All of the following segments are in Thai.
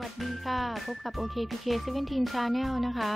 วัสดีค่ะ พบกับ OKPK 17 Channel นะคะ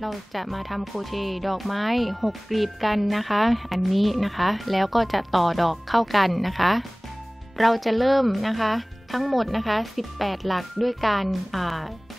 เราจะมาทำโครเชต์ดอกไม้ 6 กลีบกันนะคะ อันนี้นะคะ แล้วก็จะต่อดอกเข้ากันนะคะ เราจะเริ่มนะคะ ทั้งหมดนะคะ 18 หลักด้วยการ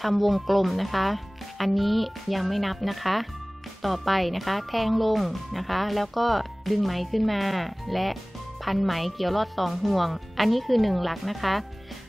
ทำวงกลมนะคะ อันนี้ยังไม่นับนะคะ ต่อไปนะคะ แทงลงนะคะ แล้วก็ดึงไหมขึ้นมา และพันไหมเกี่ยวลอดสองห่วง อันนี้คือ 1 หลักนะคะ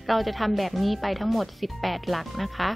เราจะทำแบบนี้ไปทั้งหมด 18 หลักนะคะ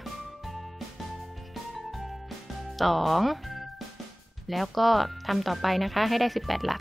2 แล้วก็ทำต่อไปนะคะให้ได้ 18 หลัก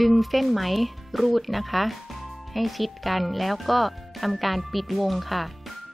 ดึงเส้นไหมรูดนะคะ ให้ชิดกันแล้วก็ทำการปิดวงค่ะ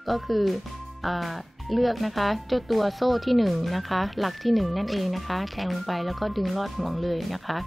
ก็คืออเลือกนะคะเจ้าตัวโซ่ที่1นะคะ หลักที่ 1 นั่นเองนะคะ แทงลงไปแล้วก็ดึงลอดห่วงเลยนะคะ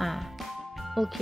อ่า โอเค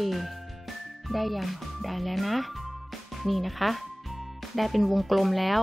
ได้ยัง ได้แล้วนะ นี่นะคะ ได้เป็นวงกลมแล้ว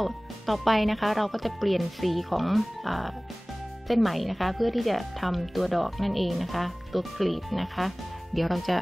ต่อไปนะคะเราก็จะเปลี่ยนสีของอเส้นไหมนะคะ เพื่อที่จะทำตัวดอกนั่นเองนะคะ ตัวกลีบนะคะ เดี๋ยวเราจะ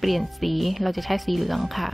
เปลี่ยนสีเราจะใช้สีเหลืองค่ะ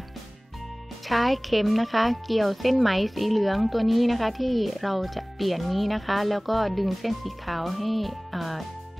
ใช้เข็มนะคะ เกี่ยวเส้นไหมสีเหลืองตัวนี้นะคะที่เราจะเปลี่ยนนี้นะคะ แล้วก็ดึงเส้นสีขาวให้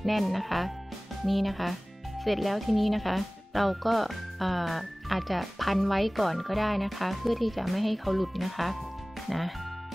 แน่นนะคะ นี่นะคะ เสร็จแล้วทีนี้นะคะ เราก็ อาจจะพันไว้ก่อนก็ได้นะคะ เพื่อที่จะไม่ให้เขาหลุดนะคะนะ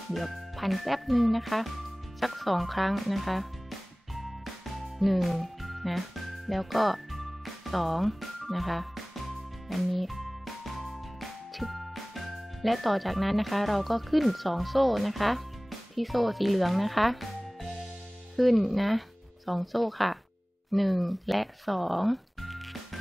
เดี๋ยวพันแป๊บนึงนะคะ สักสองครั้งนะคะหนึ่งนะแล้วก็สองนะคะ อันนี้ชึบและต่อจากนั้นนะคะเราก็ขึ้นสองโซ่นะคะ ที่โซ่สีเหลืองนะคะ ขึ้นนะสองโซ่ค่ะหนึ่งและสอง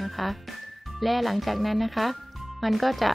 นะคะ และหลังจากนั้นนะคะ มันก็จะ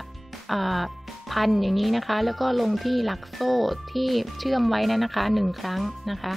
พันอย่างนี้นะคะ แล้วก็ลงที่หลักโซ่ที่เชื่อมไว้นั้นนะคะหนึ่งครั้งนะคะ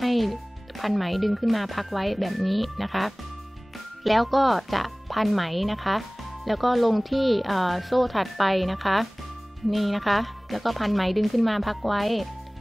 ให้พันไหมดึงขึ้นมาพักไว้แบบนี้นะคะ แล้วก็จะพันไหมนะคะ แล้วก็ลงที่โซ่ถัดไปนะคะ นี่นะคะ แล้วก็พันไหมดึงขึ้นมาพักไว้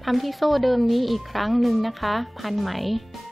ทำที่โซ่เดิมนี้อีกครั้งหนึ่งนะคะ พันไหม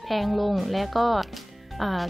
แทงลงแล้วก็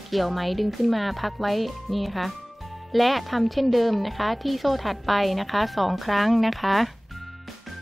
เกี่ยวไหมดึงขึ้นมาพักไว้นี่นะคะ และทำเช่นเดิมนะคะที่โซ่ถัดไปนะคะสองครั้งนะคะ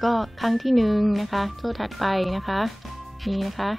ก็ครั้งที่หนึ่งนะคะ โซ่ถัดไปนะคะนี่นะคะ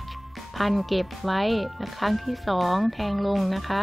พันเก็บไว้แล้วครั้งที่สองแทงลงนะคะ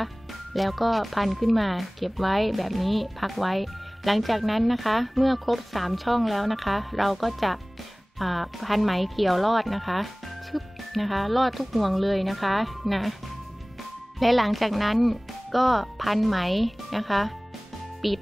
แล้วก็พันขึ้นมาเก็บไว้แบบนี้พักไว้ หลังจากนั้นนะคะเมื่อครบ 3 ช่องแล้วนะคะ เราก็จะพันไหมเกี่ยวลอดนะคะชึบนะคะลอดทุกห่วงเลยนะคะนะและหลังจากนั้น ก็พันไหมนะคะ ปิด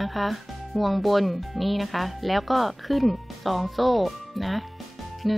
นะคะห่วงบนนี่นะคะ แล้วก็ขึ้น 2 โซ่นะ1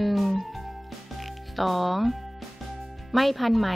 2 ไม่พันไหม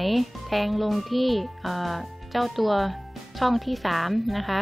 แทงลงที่เจ้าตัวช่องที่ 3 นะคะ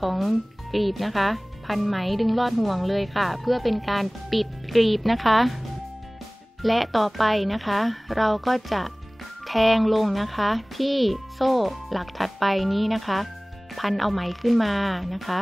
ของกรีบนะคะ พันไหมดึงลอดห่วงเลยค่ะ เพื่อเป็นการปิดกรีบนะคะ และต่อไปนะคะ เราก็จะ งลงนะคะ ที่โซ่หลักถัดไปนี้นะคะ พันเอาไหมขึ้นมานะคะ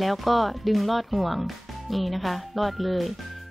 แล้วก็ดึงลอดห่วงนี่นะคะลอดเลย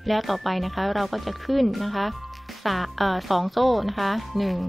แล้วต่อไปนะคะเราก็จะขึ้นนะคะสสองโซ่นะคะ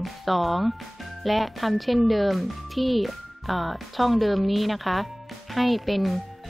1 2 และทำเช่นเดิมที่ช่องเดิมนี้นะคะ ให้เป็น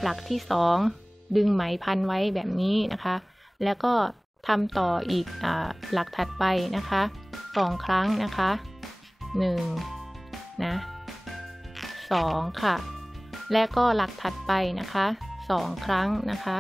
หลักที่ 2 ดึงไหมพันไว้แบบนี้นะคะ แล้วก็ทำต่ออีกอหลักถัดไปนะคะสองครั้งนะคะ 1นะ2ค่ะ และก็หลักถัดไปนะคะ 2 ครั้งนะคะ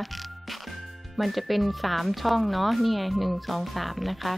มันจะเป็น 3 ช่องเนาะนี่ไงหนึ่งสองสามนะคะ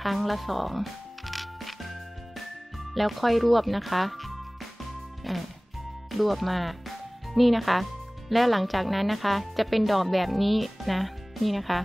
ครั้งละ 2 แล้วค่อยรวบนะคะรวบมา นี่นะคะ แล้วหลังจากนั้นนะคะ จะเป็นดอกแบบนี้นะ นี่นะคะ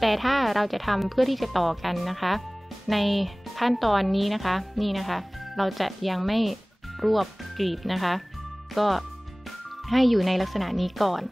แต่ถ้าเราจะทำเพื่อที่จะต่อกันนะคะ ในขั้นตอนนี้นะคะ นี่นะคะ เราจะยังไม่รวบกรีบนะคะ ก็ให้อยู่ในลักษณะนี้ก่อน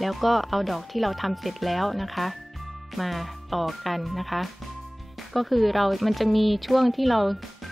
แล้วก็เอาดอกที่เราทำเสร็จแล้วนะคะ มาต่อกันนะคะ ก็คือเรามันจะมีช่วงที่เรา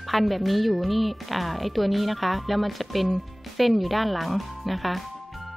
พันแบบนี้อยู่นี่อ่าไอตัวนี้นะคะ แล้วมันจะเป็นเส้นอยู่ด้านหลังนะคะ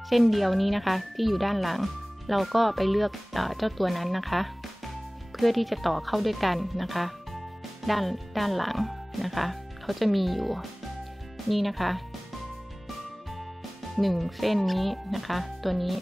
เส้นเดียวนี้นะคะที่อยู่ด้านหลัง เราก็ไปเลือกเจ้าตัวนั้นนะคะ เพื่อที่จะต่อเข้าด้วยกันนะคะ ด้านด้านหลังนะคะ เขาจะมีอยู่ นี่นะคะหนึ่งเส้นนี้นะคะ ตัวนี้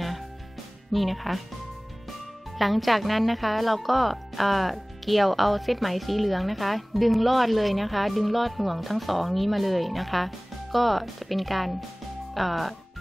นะนี่นะคะ หลังจากนั้นนะคะเราก็เกี่ยวเอาเส้นไหมสีเหลืองนะคะ ดึงลอดเลยนะคะ ดึงลอดห่วงทั้งสองนี้มาเลยนะคะ ก็จะเป็นการ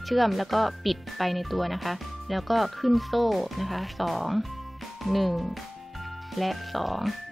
เชื่อมแล้วก็ปิดไปในตัวนะคะ แล้วก็ขึ้นโซ่นะคะ 2 1 และ 2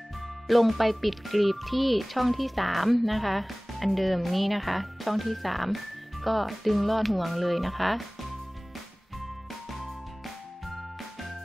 ลงไปปิดกลีบที่ช่องที่ 3 นะคะ อันเดิมนี้นะคะ ช่องที่ 3 ก็ดึงลอดห่วงเลยนะคะ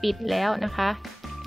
ปิดแล้วนะคะ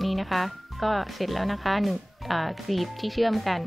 นี่นะคะ ก็เสร็จแล้วนะคะหนึ่งกลีบที่เชื่อมกัน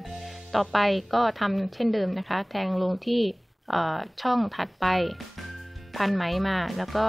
ต่อไปก็ทำเช่นเดิมนะคะ แทงลงที่ช่องถัดไป พันไหมมา แล้วก็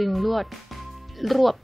ดึงลวดรวบ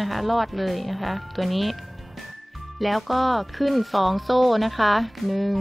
นะคะ ลอดเลยนะคะ ตัวนี้ แล้วก็ขึ้น 2 โซ่นะคะ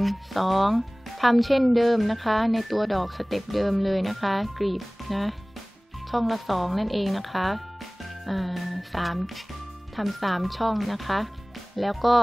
1 2ทำเช่นเดิมนะคะ ในตัวดอกสเต็ปเดิมเลยนะคะ กรีบนะ ช่องละ 2 นั่นเองนะคะสามทำสามช่องนะคะ แล้วก็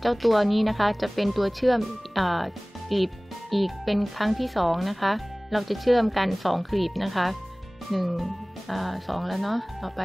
เจ้าตัวนี้นะคะจะเป็นตัวเชื่อมกรีบอีกเป็นครั้งที่ 2 นะคะ เราจะเชื่อมกัน 2 กรีบนะคะ1อ่สองแล้วเนาะต่อไป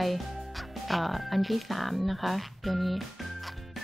ออันที่ 3 นะคะ ตัวนี้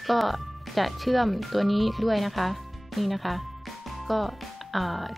ก็จะเชื่อมตัวนี้ด้วยนะคะนี่นะคะ ก็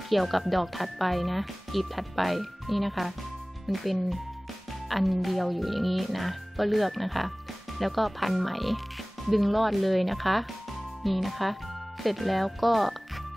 เกี่ยวกับดอกถัดไปนะกีบถัดไปนี่นะคะ มันเป็นอันเดียวอยู่อย่างนี้นะ ก็เลือกนะคะ แล้วก็พันไหมดึงลอดเลยนะคะ นี่นะคะ เสร็จแล้วก็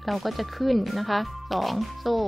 เราก็จะขึ้นนะคะ 2 โซ่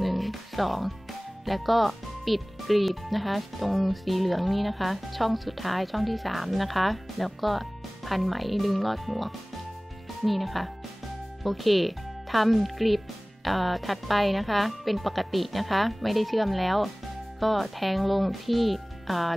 1 2 แล้วก็ปิดกรีบนะคะ ตรงสีเหลืองนี้นะคะ ช่องสุดท้ายช่องที่ 3 นะคะ แล้วก็ พันไหมดึงลอดหัวนี่นะคะ โอเคทำกรีบถัดไปนะคะ เป็นปกตินะคะ ไม่ได้เชื่อมแล้ว ก็แทงลงที่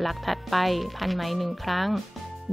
หลักถัดไปพันไหมหนึ่งครั้ง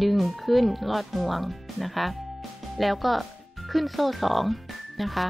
ดึงขึ้นลอดห่วงนะคะ แล้วก็ขึ้นโซ่2นะคะ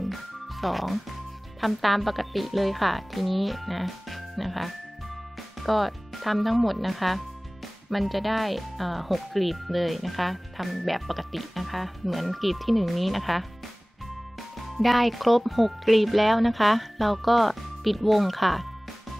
1 2ทำตามปกติเลยค่ะ ทีนี้นะนะคะ ก็ทำทั้งหมดนะคะ มันจะได้หกกลีบเลยนะคะทำแบบปกตินะคะ เหมือนกลีบที่หนึ่งนี้นะคะ ได้ครบ6กลีบแล้วนะคะ เราก็ปิดวงค่ะ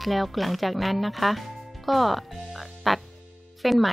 แล้วหลังจากนั้นนะคะ ก็ตัดเส้นไหม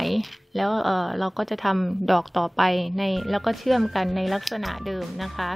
แล้วเเราก็จะทำดอกต่อไปในแล้วก็เชื่อมกันในลักษณะเดิมนะคะ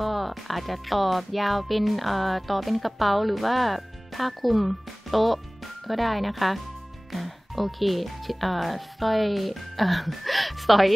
ก็อาจจะต่อยาวเป็นต่อเป็นกระเป๋าหรือว่าผ้าคลุมโต๊ะก็ได้นะคะ โอเคอ่าสร้อยอ่าสอย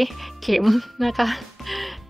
เข็มนะคะ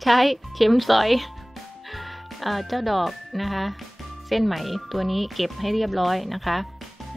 ใช้เข็มสอยอ่าเจ้าดอกนะคะ เส้นไหมตัวนี้เก็บให้เรียบร้อยนะคะ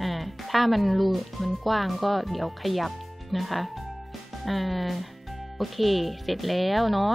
อ่าถ้ามันรูมันกว้างก็เดี๋ยวขยับนะคะอ่าโอเค เสร็จแล้วเนาะ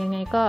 ยังไงก็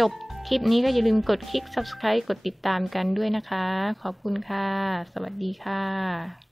จบคลิปนี้ก็อย่าลืมกดคลิก subscribe กดติดตามกันด้วยนะคะ ขอบคุณค่ะ สวัสดีค่ะ